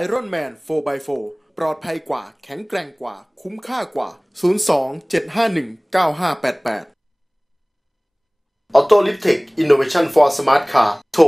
Iron Man 4x4 ปลอดภัยกว่า แข็งแกร่งกว่า คุ้มค่ากว่า 02 751 9588 Auto l i f t e c Innovation for Smart Car โทร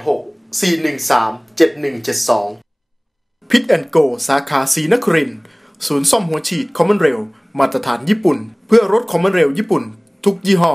086 413 7172 พิทแอนโกสาขาสีนครินทร์ศูนย์ซ่อมหัวฉีดคอมมอนเรลมาตรฐานญี่ปุ่น เพื่อรถคอมมอนเรลญี่ปุ่น ทุกยี่ห้อ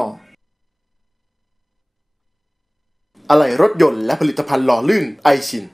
อะไหล่รถยนต์และผลิตภัณฑ์หล่อลื่นไอชิน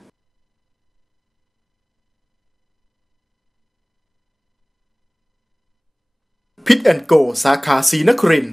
พิท แอนโกสาขาสีนคริน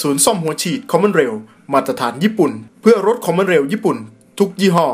ศูนย์ซ่อมหัวฉีดคอมมอนเรลมาตรฐานญี่ปุ่น เพื่อรถคอมมอนเรลญี่ปุ่น ทุกยี่ห้อ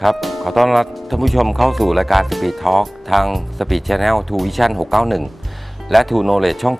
ครับ ขอต้อนรับท่านผู้ชมเข้าสู่รายการ Speed Talk ทาง Speed Channel 2 Vision 691 และ 2 Knowledge ช่อง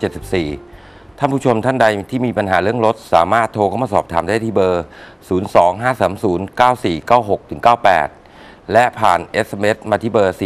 74 ท่านผู้ชมท่านใดที่มีปัญหาเรื่องรถ สามารถโทรเข้ามาสอบถามได้ที่เบอร์ 025309496-98 และผ่าน SMS มาที่เบอร์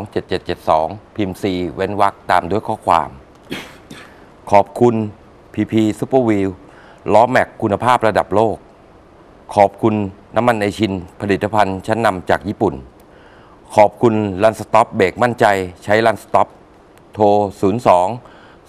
482-7772 พิมพ์ C เว้นวรรคตามด้วยข้อความ ขอบคุณ PP Super Wheel ล้อแม็กคุณภาพระดับโลก ขอบคุณน้ำมันไอชิน ผลิตภัณฑ์ชั้นนำจากญี่ปุ่น ขอบคุณลันสต็อปเบรกมั่นใจใช้ลันสต็อปโทร 02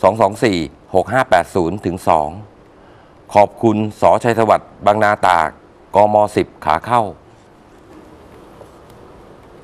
224 6580ถึง2ขอบคุณสอชัยสวัสดิ์บางนาตากกม 10 ขาเข้า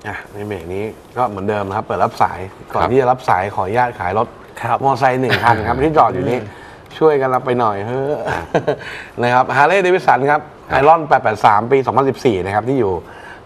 อะในเบรกนี้ก็เหมือนเดิมนะครับ เปิดรับสายก่อนครับที่จะรับสายขออนุญาตขายรถครับมอเตอร์ไซค์หนึ่งคันครับที่จอดอยู่นี่ช่วยกันรับไปหน่อยเฮ้อะนะครับฮาร์เลย์เดวิสันครับไอรอน 883 ปี 2014 นะครับ ที่อยู่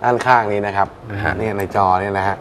ด้านข้างนี้นะครับเนี่ยในจอเนี่ยนะฮะ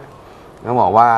ต้องบอกว่า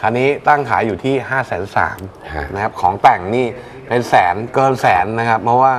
คันนี้ตั้งขายอยู่ที่ 5 3 0 0 0นะครับ ของแต่งนี่เป็นแสนเกินแสนนะครับ เพราะว่า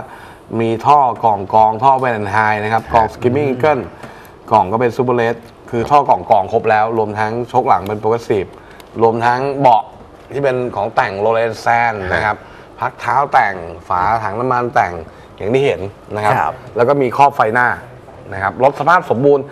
มีท่อกล่องกองท่อแวนไฮนะครับ กล่องสกิมมิ่งเกิลกล่องก็เป็นซูเปอร์เลส คือท่อกล่องกล่องครบแล้ว รวมทั้งชกหลังเป็นโปรเกรสซีฟรวมทั้งเบาะที่เป็นของแต่งโรเลนแซนนะครับพักเท้าแต่งฝาถังน้ำมันแต่งอย่างที่เห็นนะครับ ครับ แล้วก็มีครอบไฟหน้านะครับรถสภาพสมบูรณ์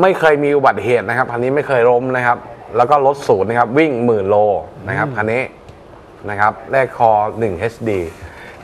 ไม่เคยมีอุบัติเหตุนะครับคันนี้ไม่เคยล้มนะครับ แล้วก็รถศูนย์นะครับวิ่งหมื่นโลนะครับคันนี้นะครับแลกคอ1 HD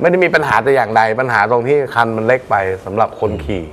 ไม่ได้มีปัญหาแต่อย่างใดปัญหาตรงที่คันมันเล็กไปสำหรับคนขี่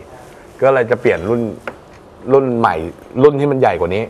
ก็เลยจะเปลี่ยนรุ่น รุ่นใหม่ รุ่นที่มันใหญ่กว่านี้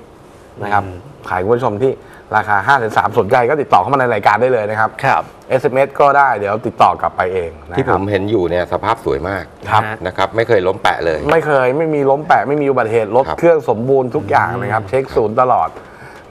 นะครับ ขายคุณผู้ชมที่ราคา5 3สนใจก็ติดต่อเข้ามาในรายการได้เลยนะครับ ครับ SMS ก็ได้เดี๋ยวติดต่อกลับไปเองนะที่คผรับ มเห็นอยู่เนี่ยสภาพสวยมากครับ นะครับ ไม่เคยล้มแปะเลย ไม่เคยไม่มีล้มแปะไม่มีอุบัติเหตุรถครับเครื่องสมบูรณ์ทุกอย่างนะครับ เช็คศูนย์ตลอด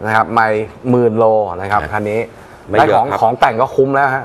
นะครับ ไม่หมื่นโลนะครับคันนี้ไม่ได้เยขอะองครับ ของแต่งก็คุ้มแล้วฮะ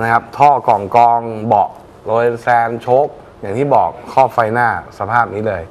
นะครับ ท่อกล่องกองเบาะโรยแซนโชคอย่างที่บอกครอบไฟหน้าสภาพนี้เลย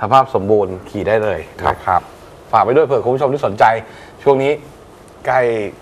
สภาพสมบูรณ์ขี่ได้เลยนะครับฝากไปด้วยเผื่อคุณผู้ชมที่สนใจ ช่วงนี้ใกล้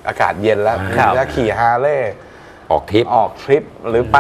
อากาศเย็นแล้วครับจะขี่ฮาร์เลย์ออกทริปออกทริปหรือไป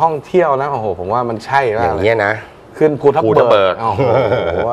ท่องเที่ยวนะโอ้โหผมว่ามันใช่อมากย่างเลยเงี้ยนะขึ้นภูทับภูทับเบิเบิกกโอ้โห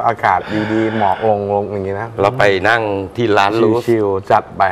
อากาศดีๆหมอกลงลงอย่างนี้นะเราไปนั่งที่ร้านรูสชิวๆจัดไป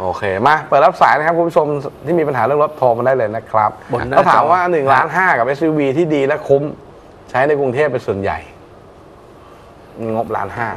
โอเคมาเปิดรับสายนะครับคุณผู้ชมที่มีปัญหาเรื่องรถโทรมาได้เลยนะครับบนหน้าถ้าถามว่าจอ1ล้านห้ากับ SUV ที่ดีและคุ้มใช้ในกรุงเทพเป็นส่วนใหญ่ งบล้านห้า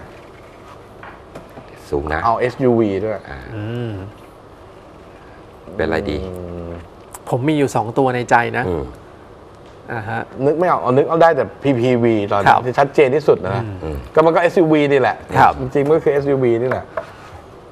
สูงนะ เอา SUV ด้วยอืมเป็นอะไรดีผมมีอยู่สองตัวในใจนะอืม อ่าฮะ นึกไม่ออกเอานึกเอาได้แต่ PPV ตอนครันี้บที่ชัดเจนที่สุดนะอืม ก็มันก็ SUV นี่แหละ ครับจริงๆมันก็คือ SUV นี่แหละ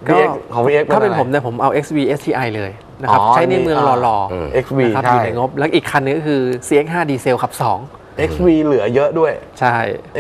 ก็ VX ของ VX ถ้าเป็นอะไร ผมเนี่ยผมเอา XV STI เลยนะครับ อ๋อใช้ในเมืองนี่หล่ออืม XV ๆนะครับอใช่ยู่ในงบ แล้วอีกคันนึงก็คือ CX5 ดีเซลขับ XV เหลือเยอะด้วย2ใช่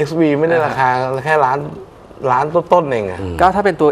XV ไม่ได้ราคาแค่ล้านล้านต้นๆเองอะก็ถ้าเป็นตัว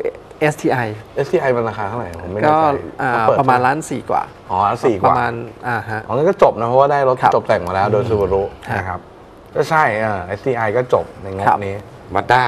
STI STI มันราคาเท่าไหร่ผมไม่แน่ก็ใจอ่าเปิดประมาณล้านสี่กว่า อ๋อล้านสี่กประว่ามาณอ่าฮะอ๋องั้นก็จบนะ เพราะว่าได้รถครับจบแต่งมาแล้วโดยซูบารุฮะนะครับ ก็ใช่อ่า STI ก็จบในงบครับนี้มาด้า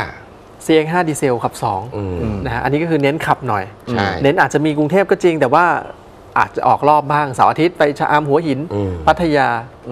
CX5 ดีเซลขับอืม2นะฮะอันนี้ก็คือเน้นขับหน่อยใช่เน้นอาจจะมีกรุงเทพก็จริงแต่ว่า อาจจะออกรอบบ้างเสาร์อาทิตย์ไปชะอำหัวหิน อืม พัทยา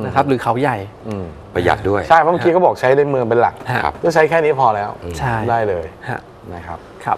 นะครับหรือเขาใหญ่ อืม ประหยัดด้วย ใช่เพราะเมื่อกี้เขาบอกใช้ในเมืองเป็นหลักฮะครับ ก็ใช้แค่นี้พอแล้วใช่ ได้เลยฮะนะครับครับ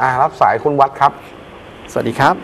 อ่ารับสายคุณวัดครับ สวัสดีครับ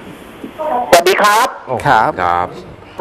สวัสดีครับครับครับ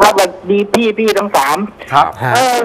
ครับสวัสดีพี่พี่ทั้งสามครับ ฮะเออ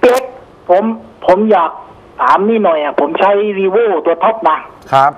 เป๊กผมผมอยากถามนี่หน่อยอะ ผมใช้รีโวตัวท็อปนะครับ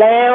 แล้ว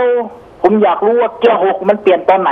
ผมอยากรู้ว่าเกียร์หกมันเปลี่ยนตอนไหน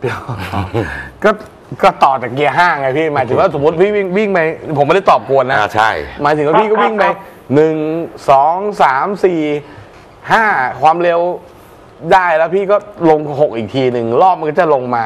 เดี๋ยวก็ก็ต่อจากเกียร์ห้าไงพี่หมายถึงว่าสมมติพี่วิ่งวิ่งไปผมไม่ได้ตอบกวนนะอ่าใช่ หมายถึงว่าพี่ก็วิ่งไปหนึ่งสองสามสี่ห้าความเร็วได้แล้วพี่ก็ลงหกอีกทีหนึ่งรอบมันก็จะลงมา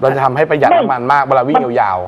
เราจะทำให้ประหยัดไม่น้ำมันมากเวลาวิ่งยาว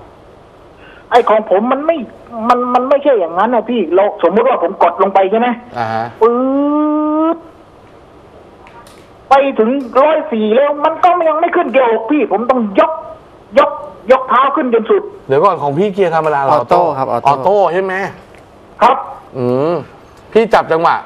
ไอ้ของผมมันไม่ มันมันไม่ใช่อย่างนั้นนะพี่เราสมมุติว่าผมกดลงไปใช่ไหมๆอ่าฮะ ปื๊ด ไปถึงร้อยสี่แล้วมันก็ยังไม่ขึ้นเกียร์หกพี่ ผมต้องยกยกยกเท้าขึ้นจนสุด เดี๋ยวก่อนของพี่เกียร์ธรรมดาเหรออโต้ครับออโต้ ออโต้ใช่ไหมครับ อืมพี่จับจังหวะ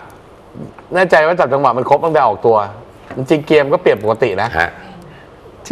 แน่ใจว่าจับจังหวะมันครบตั้งแต่ออกตัวจริงๆเกียร์ก็เปลี่ยนปกตินะฮะ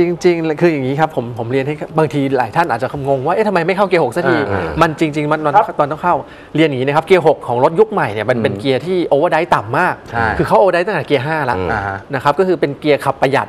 จริง ๆ คืออย่างนี้ครับผมผมเรียนให้บางทีหลายท่านอาจจะงงว่าเอ๊ะทำไมไม่เข้าเกียร์หกสักทีอ่ามันจริง ๆ มันมันครับตอนต้องเข้าเรียนอย่างนี้นะครับเกียร์หกของรถยุคใหม่เนี่ยมันเป็นเกียร์ที่ overdrive ต่ำมากใช่คือเขา overdrive ตั้งแต่เกียร์ห้าแล้วอืมอ่าฮะนะครับก็คือเป็นเกียร์ขับประหยัด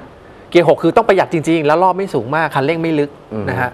เกียร์หกคือต้องประหยัดจริง ๆ แล้วรอบไม่สูงมากคันเร่งไม่ลึกอืมนะฮะ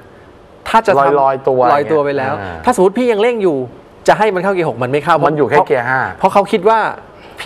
ถ้าจะทำลอยๆตัวลอยตัวไปแล้วอ่าถ้าสมมติพี่ยังเร่งอยู่จะให้มันเข้าเกียร์หกมันไม่เข้ามันอยู่แค่พราะเกียร์ห้าเพราะเขาคิดว่า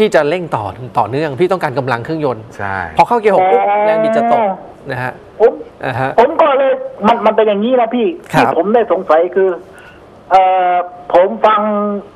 พี่จะเร่งต่อต่อเนื่อง พี่ต้องการกำลังเครื่องยนต์ใช่พอเข้าเกียร์หกปุ๊บอ๋อแรงบิดจะตกนะฮะผมอ่าฮะผมก็เลยมันมันเป็นอย่างนี้นะพี่ครับที่ผมได้สงสัยคือเอ่อผมฟัง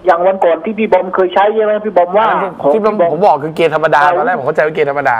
อย่างวันก่อนที่พี่บอมเคยใช้ใช่ไหมพี่บอมว่าของที่ผมพี่บอมผมบอกคือเกียร์ธรรมดาเอาตอนแรกผมเข้าใจว่าเกียร์ธรรมดา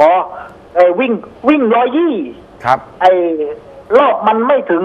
อ๋อเออวิ่งวิ่งร้อยยี่ครับ ไอ้รอบมันไม่ถึง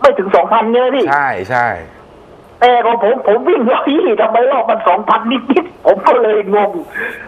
ไม่ถึงสองพันเนี่ยพี่ใช่ใช่ แต่ของผมผมวิ่งร้อยยี่ทำไมรอบมันสองพันนิดๆผมก็เลยงง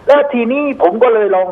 แล้วทีนี้ผมก็เลยลอง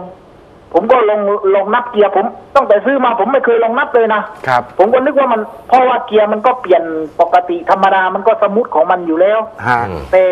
ผมก็ลองลองนับเกียร์ผมตั้งแต่ซื้อมาผมไม่เคยลองนับเลยนะครับ ผมก็นึกว่ามันเพราะว่าเกียร์มันก็เปลี่ยนปกติธรรมดามันก็สมูทของมันอยู่แล้วฮะอืมแต่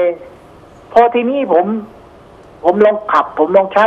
พอทีนี้ผม ผมลองขับ ผมลองใช้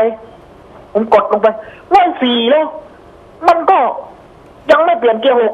ผมกดลงไปร้อยสี่แล้ว มันก็ยังไม่เปลี่ยนเกียร์หก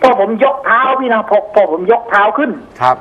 พอผมยกเท้าพี่นะพอพอผมยกเท้าขึ้นครับ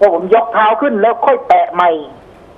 พอผมยกเท้าขึ้นแล้วค่อยแตะใหม่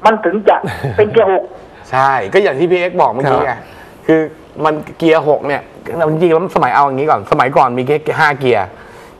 มันถึงจะเป็นเกียร์หกใช่ก็อย่างที่พี่เอ็กซ์บอกเมื่อกี้ไงคือมันเกียร์หกเนี่ยจริงๆแล้วสมัยเอาอย่างนี้ก่อนสมัยก่อนมีแค่ห้าเกียร์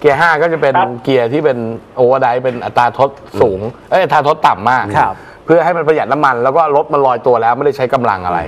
เกียร์ห้าก็จะเป็นเกียร์ที่เป็น overdrive เป็นอัตราทดสูงเอ้ยอัตราทดต่ำมากครับเพื่อให้มันประหยัดน้ำมันแล้วก็รถมันลอยตัวแล้วไม่ได้ใช้กำลังอะไร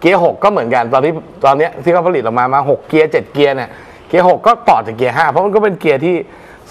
เกียร์หกก็เหมือนกันตอนที่ตอนเนี้ยที่เขาผลิตออกมามาหกเกียร์เจ็ดเกียร์เนี่ยเกียร์หกก็ต่อจากเกียร์ห้าเพราะมันก็เป็นเกียร์ที่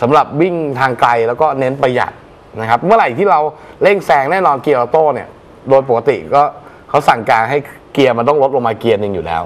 สำหรับวิ่งทางไกลแล้วก็เน้นประหยัด นะครับเมื่อไหร่ที่เราเร่งแซงแน่นอนเกียร์ออโต้เนี่ยโดยปกติก็เขาสั่งการให้เกียร์มันต้องลดลงมาเกียร์หนึ่งอยู่แล้ว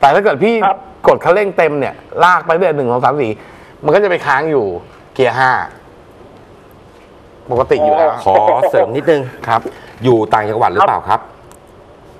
แต่ถ้าเกิดพี่ครับกดคันเร่งเต็มเนี่ยลากไปเรื่อยหนึ่งสองสามสี่มันก็จะไปค้างอยู่เกียร์ห้าปกติอยู่แล้วขอเสริมนิดนึงครับ อยู่ต่างจังหวัดหรือเปล่าครับ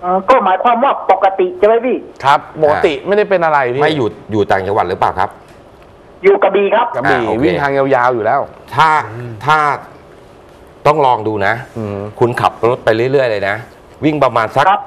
เอ่อก็หมายความว่าปกติใช่ไหมพี่ครับปกติไม่ได้เป็นอะไรพี่ไม่อยู่อยู่ต่างจังหวัดหรือเปล่าครับ อยู่กระบี่ครับกระบี่อ่าโอเควิ่งทางยาวๆอยู่แล้ว ถ้าถ้า ต้องลองดูนะอืมคุณขับรถไปเรื่อย ๆ เลยนะ วิ่งประมาณสักครับ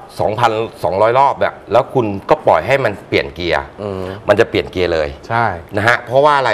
2,200 รอบแบบแล้วคุณก็ปล่อยให้มันเปลี่ยนเกียร์อืมมันจะเปลี่ยนเกียร์เลยใช่นะฮะเพราะว่าอะไร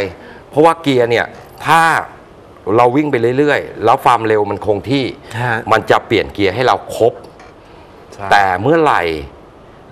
เพราะว่าเกียร์เนี่ยถ้าเราวิ่งไปเรื่อยๆ แล้วความเร็วมันคงที่ฮะมันจะเปลี่ยนเกียร์ให้เราครบใช่แต่เมื่อไหร่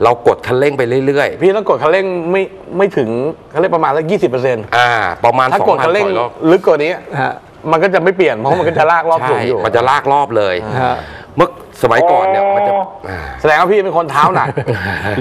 เรากดคันเร่งไปเรื่อยพี่ต้องกดคันเร่งไม่ไม่ถึงคันเร่งประมาณสักยี่สิบเปอร์เซ็นต์ๆอ่า ประมาณถ้ากดคันเร่ง2,200รอบลึกกว่านี้ฮะ มันก็จะไม่เปลี่ยนเพราะมันก็จะลากรอบสูใช่งอยู่ มันจะลากรอบเลยฮะ เมื่อสมัยก่อนเนี่ยมันจะอ๋ออ่าแสดงว่าพี่เป็นคนเท้าหนัก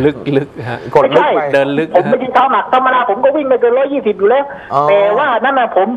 ลึกลึกฮะ กดลึกไป เดินลึกผมนะไม่ใช่เท้าหนักธรรมดาผมก็วิ่งไม่เกินร้อยยี่สิบอยู่แล้ว อ๋อ แต่ว่านั่นน่ะผม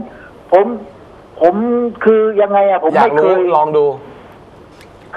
ผมผมคือยังไงอะผมอยากไม่เครู้ย ลองดู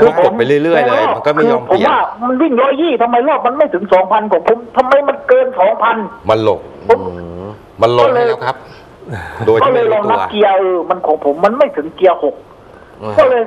ก็กดไปเรื่อยๆเลยมันก็ไม่ยอมเปลี่ยนผมว่ามันวิ่งร้อยยี่ทำไมรอบมันไม่ถึงสองพันของผมทำไมมันเกินสองพันมันหลง ผมมันลงก็เลยให้แล้วครับ โดยก็ที่เลไม่ยลรู้องตันัวบเกียร์เออมันของผมมันไม่ถึงเกียร์หกอืมก็เลย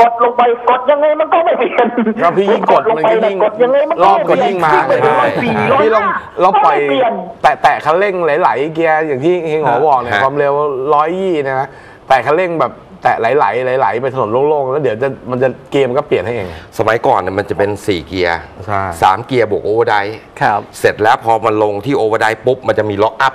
กดลงไปกดยังไงมันก็ไม่เปลี่ยนก็พี่ยิ่งกดลงมันไปก็นะยิ่งกดยังไงมันรอบไม่ก็เปลี่ยิ่งมาวิ่ไปถึงร้อยสี่ร้อยพี่ลองห้าลองปล่อยก็ไม่เปลี่ยน แตะแตะคันเร่งไหลๆเกียร์อย่างที่เฮงหอบอกเนี่ยฮะ ความเร็วร้อยยี่นะนะแต่คันเร่งแบบแตะไหลๆไหลๆไปถนนโล่ง ๆ แล้วเดี๋ยวจะมันจะเกมก็เปลี่ยนให้เอง สมัยก่อนเนี่ยมันจะเป็น 4 เกียร์ใช่ สามเกียร์บวกโอเวอร์ไดครับ เสร็จแล้วพอมันลงที่โอเวอร์ไดปุ๊บ มันจะมีล็อกอัพ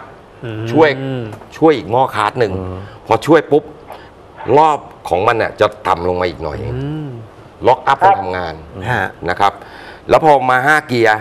ช่วยอืมช่วยอีกง้อคาร์ดหนึ่งพอช่วยปุ๊บรอบของมันเนี่ยจะต่ำลงมาอีกหน่อยอืม lock-up มันทำงานฮะนะครับ แล้วพอมา5เกียร์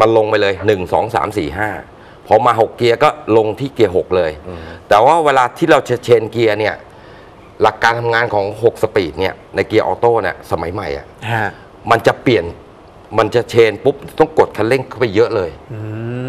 มันลงไปเลย1 2 3 4 5พอมา6เกียร์ก็ลงที่เกียร์6เลย แต่ว่าเวลาที่เราจะ change เกียร์เนี่ย หลักการทำงานของ6 speed เนี่ยในเกียร์ออโต้เนี่ยสมัยใหม่อะฮะมันจะเปลี่ยนมันจะ change ปุ๊บต้องกดคันเร่งเข้าไปเยอะเลย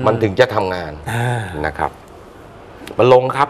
มันถึงจะทำงานอ่านะครับ มันลงครับ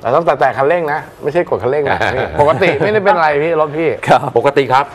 แต่ต้องแต่แต่คันเร่งนะ ไม่ใช่กดคันเร่งนะพี่ปกติไม่ได้เป็นไรพี่รถพี่ ครับ ปกติครับ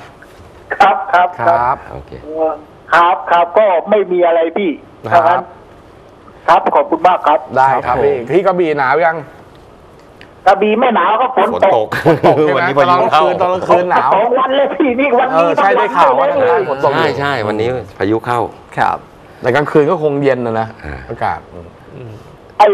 ครับครับคครัรับบโอเค ครับครับก็ไม่มีอะไรพี่ครับถ้างั้นครับขอบคุณมากครับ ได้ครับพี่พี่กระบี่หนาวยังกระบี่ไม่หนาวก็ฝนฝนตตกกวันนี้ตพาอนกลางยุเข้าคืนตอนกลางคืนหนาวสองวันเลยพี่นี่วันเอนี้อใช่ได้ข่าวว่าทั้งทางวันใต้ฝนตกใช่ใช่วันนี้พายุเข้า ครับ แต่กลางคืนก็คงเย็นนะนะอ่าอากาศไอ้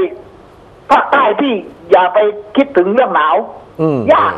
ภาคใต้พี่อย่าไปคิดถึงเรื่องหนาวอืมยาก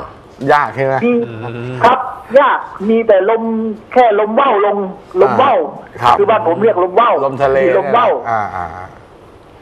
ยากใช่ไหม มีครับ ยากมีแต่ลมแค่ลมว่าวลงลมว่าวครับ อบ้านผมเรียกลมว่าวลมทะเลมีลมว่าวอ่าอ่าอ่า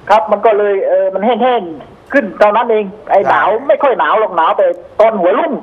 ครับ มันก็เลยเออมันแห้งๆขึ้นเท่านั้นเองไอ้ใช่ หนาวไม่ค่อยหนาวหรอกหนาวแต่ตอนหัวรุ่ง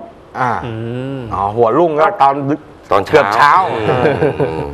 อ่าอืม อ๋อหัวรุ่งก็ตอนดึก ตอนเกือบเช้าอืม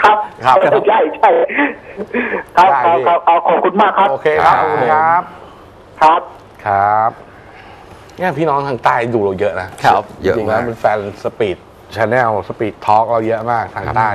ครับครับใช่ใช่ครับได้ครับพี่ครับเอาขอบคุณมากครับ โอเคครับขอบคุณครับ ครับ ครับเนี่ยพี่น้องทางใต้ดูเราเยอะนะครับเยอะจริงๆมาแล้วก็เป็นแฟน Speed Channel Speed Talk เราเยอะมากทางใต้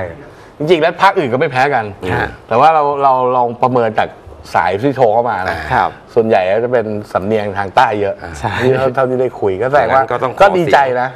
จริงๆแล้วภาคอื่นก็ไม่แพ้กัน ฮะ แต่ว่าเราเราลองประเมินจากสายที่โทรเข้ามานะครับ ส่วนใหญ่ก็จะเป็นสำเนียงทางใต้เยอะใช่ ที่เท่าเท่าที่ได้คุยก็แสดงว่าดังนั้นก็ต้องขอ ก็ดีใจนะ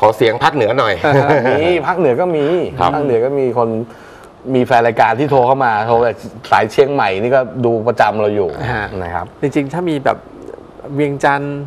ขอเสียงภาคเหนือหน่อย มีภาคเหนือก็มีครับ ภาคเหนือก็มีคน มีแฟนรายการที่โทรเข้ามาโทรจากสายเชียงใหม่นี่ก็ดูประจำเราอยู่ฮะนะครับจริงๆ ถ้ามีแบบเวียงจันทร์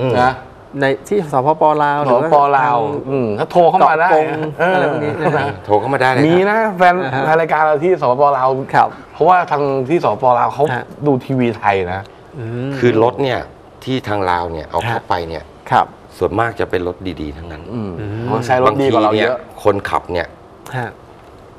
อืมนะ ในที่สปปลาวสหรือว่าปลาวอืม ถ้าโทรเข้ามาได้เกาะกงเออออะไรพวกนี้นะฮะ โทรเข้ามาได้เลยมีครับนะแฟนอ่าฮะแฟนรายการเราที่สปปลาวครับ เพราะว่าทางที่สปปลาวเขาฮะ ดูทีวีไทยนะอืมคือรถเนี่ยที่ทางลาวเนี่ยเอาเข้าฮะไปเนี่ย ครับ ส่วนมากจะเป็นรถดีๆ ทั้งนั้นอืมอืมเขาใช้รถดีกว่าเราเนี่เยยอะคนขับเนี่ยฮะ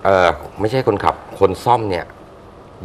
เออไม่ใช่คนขับคนซ่อมเนี่ย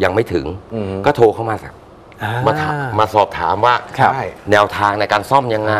ยังไม่ถึงอืม ก็โทรเข้ามาสักอ่ มาถามมาสอบถามว่าครับใช่แนวทางในการซ่อมยังไง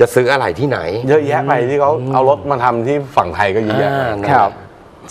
จะซื้ออะไรที่ไหนเยอะแยะไปที่เขาเอารถมาทำที่ฝั่งไทยก็เยอะแยะอ่านั่นแหละครับ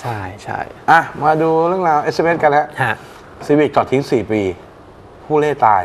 ใช่ใช่อะ มาดูเรื่องราว SMS กันฮะฮะซีวิกจอดทิ้ง 4 ปี ผู้เล่ตาย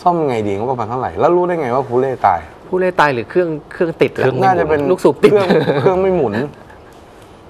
ซ่อมไงดีงบประมาณเท่าไหร่ แล้วรู้ได้ไงว่าผู้เล่ตาย ผู้เล่นตายหรือเครื่องเครื่องติดเครื่องน่าจะเป็นลูกสูบติด เครื่องเครื่องไม่หมุน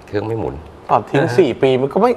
เครื่องไม่หมุนจ อดทิ้ง4ปีมันก็ไม่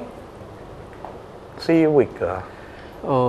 ซีวิกเหรอ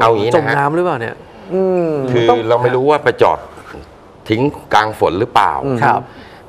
เอาอย่างนี้นะจมฮะน้ำหรือเปล่าเนี่ย อืมคือต้องเราไม่รู้ว่าไปจอดทิ้งกลางฝนหรือเปล่าอืมครับ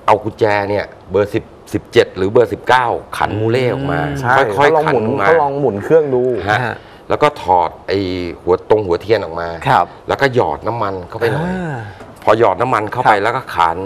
เอากุญแจเนี่ยเบอร์สิบสิบเจ็ดหรือเบอร์สิบเก้าขันมูเล่ออกมา ใช่ค่อยเขาลองๆขัหมุนออกมาเขาลองหมุนเครื่องดู ฮะฮะ แล้วก็ถอดไอ้หัวตรงหัวเทียนออกมา ครับแล้วก็หยอดน้ำมันเข้าไปหน่อย อ่า พอหยอดน้ำมันเข้าไปครับแล้วก็ขัน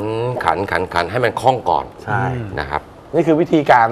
ขันขันขันให้มันคล่องก่อนใช่ นะครับ นี่คือวิธีการ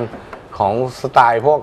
ของสไตล์พวก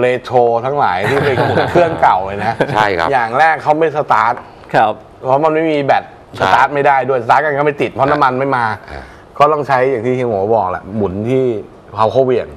เรโทรทั้งหลายที่เป็นหมุนเครื่องเก่าเลยนะใช่ครับ อย่างแรกเขาไม่สตาร์ทครับเพราะมันไม่มีแบตใช่สตาร์ทไม่ได้ด้วยสตาร์ทกันก็ไม่ติดเพราะน้ำมันไม่มาอ่าก็ต้องใช้อย่างที่เฮียหมอบอกแหละหมุนที่เพลาข้อเหวี่ยง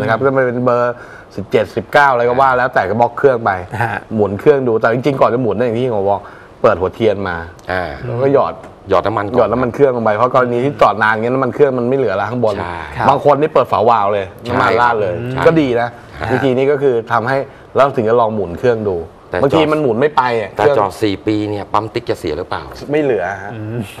นะครับก็เป็นเบอร์17 19อะไรก็ว่าแล้วแต่ก็บล็อกเครื่องไปฮะหมุนเครื่องดูแต่จริงๆก่อนจะหมุนเนี่ยอย่างที่เฮียหมอบอก เปิดหัวเทียนมาอ่าแล้วก็หยอดหยอดน้ำมันก่อนหยอดน้ำมันเครื่องลงไปเพราะกรณีที่จอดนานอย่างเงี้ยน้ำมันเครื่องมันไม่เหลือแล้วข้างบน ใช่ครับบางคนนี่เปิดฝาวาล์วเลยน้ำมันราดเลย ใช่ก็ดีนะฮะวิธีนี้ก็คือทำให้เราถึงจะลองหมุนเครื่องดูแต่บางทีจอด มันหมุนไม่ไปอะแต่เครื่องจอดสี่ปีเนี่ยปั๊มติ๊กจะเสียหรือเปล่า ไม่เหลือฮะแ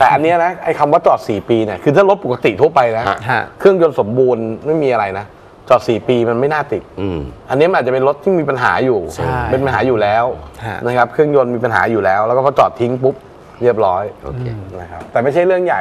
ต่อันเนี้ยนะไอ้คำว่าจอด 4 ปีเนี่ยคือถ้ารถปกติทั่วไปนะฮะฮะเครื่องยนต์สมบูรณ์ไม่มีอะไรนะ จอด 4 ปีมันไม่น่าติด อืม อันนี้มันอาจจะเป็นรถที่มีปัญหาอยู่ ใช่เป็นปัญหาอยู่แล้วฮะ นะครับ เครื่องยนต์มีปัญหาอยู่แล้ว แล้วก็พอจอดทิ้งปุ๊บเรียบร้อยโอเค นะครับ แต่ไม่ใช่เรื่องใหญ่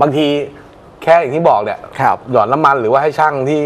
บางทีแค่อย่างที่บอกเนี่ยครับ หยอดน้ำมันหรือว่าให้ช่างที่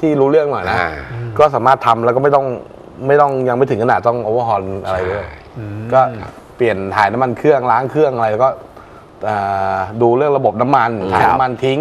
ที่รู้เรื่องหน่อยนะ อ่า ก็สามารถทำแล้วก็ไม่ต้องไม่ต้องยังไม่ถึงขนาดต้อง overhaul อะไรด้วยก็เปลี่ยนถ่ายน้ำมันเครื่องล้างเครื่องอะไรแล้วก็อ่า ดูเรื่องระบบน้ำมันถ่ายน้ำมันทิ้ง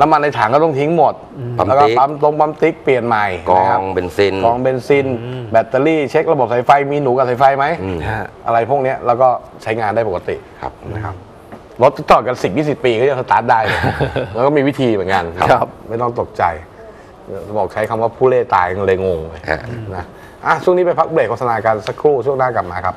น้ำมันในถังก็ต้องทิ้งหมดปั๊มแล้วก็ติ๊กปั๊มตรงปั๊มติ๊กเปลี่ยนใหม่กรองนะครับเบนซินกรองเบนซิน แบตเตอรี่เช็คระบบสายไฟมีหนูกัดสายไฟไหมอืมฮะอะไรพวกเนี้ยแล้วก็ใช้งานได้ปกติครับนะครับรถจอดกันสิบยี่สิบปีก็จะสตาร์ทได้เลยแล้วก็มีวิธีเหมือนกันครับ ไม่ต้องตกใจบอกใช้คำว่าผู้เล่ตายเลยงงเลยฮะนะอะช่วงนี้ไปพักเบรกโฆษณากันสักครู่ช่วงหน้ากลับมาครับ